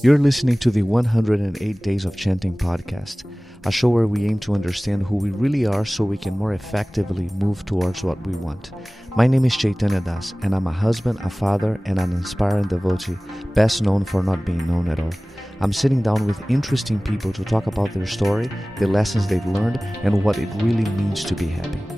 You're listening to the 108 Days of Chanting podcast, a show where we aim to understand who we really are so we can more effectively move towards what we want. My name is Chaitanya Das, and I'm a husband, a father, and an inspiring devotee, best known for not being known at all. I'm sitting down with interesting people to talk about their story, the lessons they've learned, and what it really means to be happy.